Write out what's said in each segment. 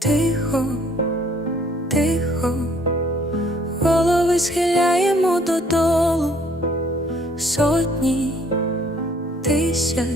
Тихо, тихо, голови схиляємо додолу. Сотні тисяч,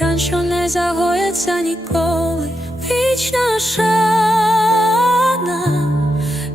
ран, що не загояться ніколи, вічна шана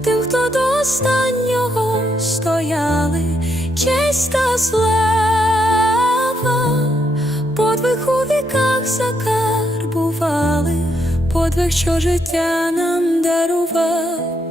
тим, хто до останнього стояли, честь та слава, подвиг у віках закарбували, подвиг, що життя нам дарував.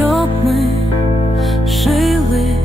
щоб ми жили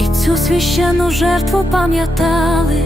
і цю священну жертву пам'ятали,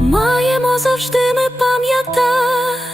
маємо завжди ми пам'ятати.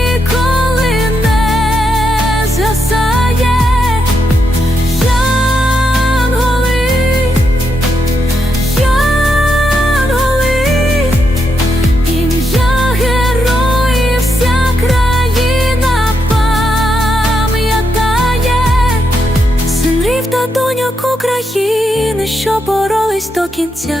Та доньок України, що боролись до кінця.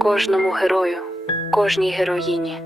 Кожному герою, кожній героїні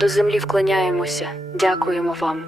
до землі вклоняємося, дякуємо вам.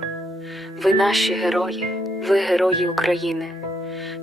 Ви наші герої, ви герої України.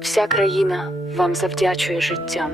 Вся країна вам завдячує життям.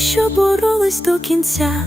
Що боролись до кінця.